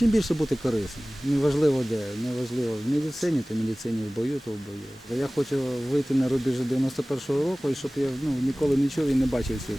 чим більше бути корисним. Неважливо де, неважливо в медицині, то в медицині, в бою, то в бою. Я хочу вийти на рубежі 91-го року, і щоб я ну, ніколи не чув і не бачив цих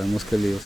е, москалів.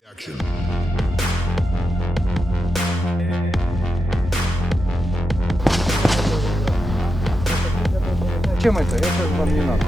Чем это? Это вам не надо.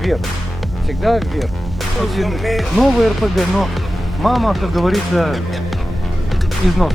Вверх. Всегда вверх. Один новый РПГ, но мама, как говорится, из ног.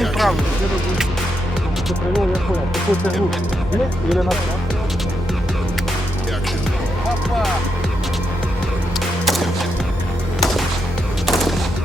Неправда. Ты провел, я понял. Какой-то звук. Есть или на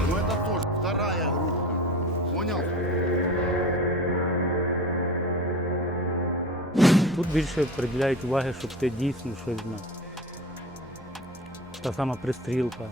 Ну это тоже вторая группа. Понял? Тут більше приділяють уваги, щоб ти дійсно щось знав. Та сама пристрілка.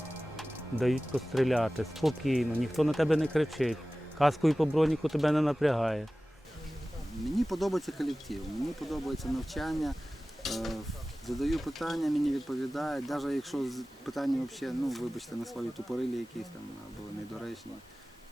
Дають постріляти спокійно, ніхто на тебе не кричить. Каскою по броніку тебе не напрягає. Мені подобається колектив, мені подобається навчання. Е, Задаю питання, мені відповідають, навіть якщо питання взагалі, ну вибачте, на слові тупорилі якісь там або недоречні,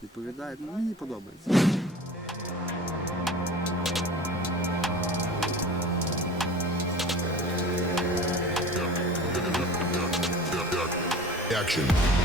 відповідають. Ну, мені подобається. Action.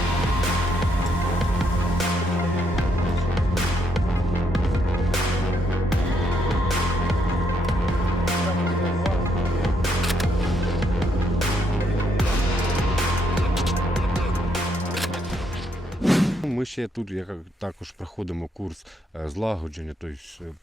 Ми ще тут як також проходимо курс е, злагодження, тобто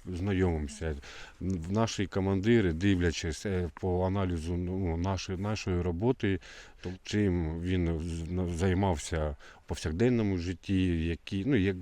знайомимося. Наші командири, дивлячись е, по аналізу ну, нашої, нашої роботи, чим він займався повсякденному житті, які, ну, як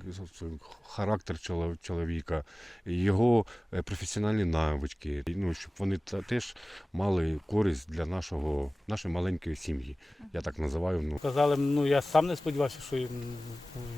характер чоловіка, його е, професіональні навички, ну, щоб вони теж мали користь для нашого, нашої маленької сім'ї. Я так називаю. Ну, Казали, ну я сам не сподівався, що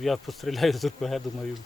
я постріляю з РПГ, думаю.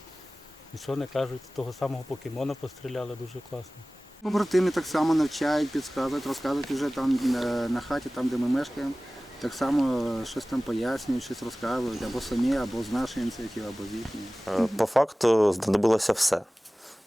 Нічого не кажуть, того самого покемона постріляли дуже класно. Побратими так само навчають, підказують, розказують вже там е, на хаті, там де ми мешкаємо. Так само е, щось там пояснюють, щось розказують, або самі, або з нашої ініціативи, або з їхньої. Е, По факту знадобилося все.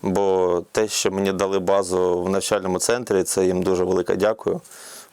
Бо те, що мені дали базу в навчальному центрі, це їм дуже велике дякую.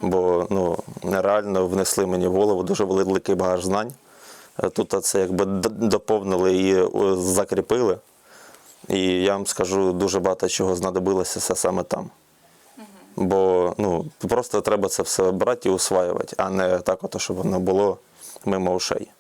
Бо ну, реально внесли мені в голову дуже великий багаж знань. Е, Тут це якби доповнили і закріпили. І я вам скажу, дуже багато чого знадобилося саме там. Бо ну, просто треба це все брати і усваювати, а не так, от, щоб воно було мимо ушей.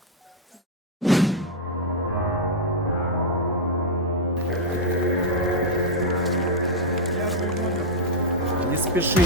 Не спешите.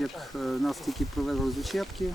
Як е, нас тільки привезли з учебки,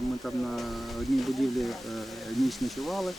ми там на одній будівлі е, ніч ночували.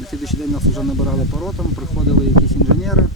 На слідуючий день нас вже набирали по ротам, приходили якісь інженери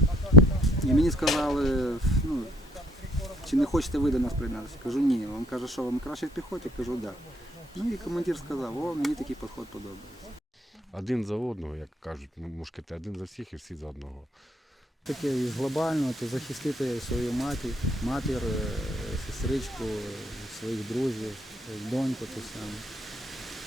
і мені сказали, ну, чи не хочете ви до нас приєднатися? Кажу, ні. Він каже, що вам краще в піхоті? Кажу, так. Да. Ну і командир сказав, о, мені такий підход подобається. один за одного, як кажуть, ну, мушкети, один за всіх і всі за одного. Таке із глобального, то захистити свою матір, матір, е, сестричку, е, своїх друзів, е, доньку ту саму.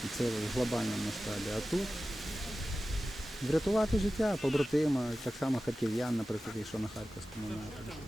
І це в глобальному масштабі. А тут врятувати життя побратима, так само харків'ян, наприклад, якщо на Харківському напрямку.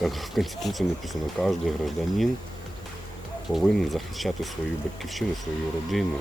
Як в Конституції написано, кожен гражданин повинен захищати свою батьківщину, свою родину.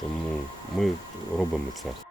Тому ми робимо це.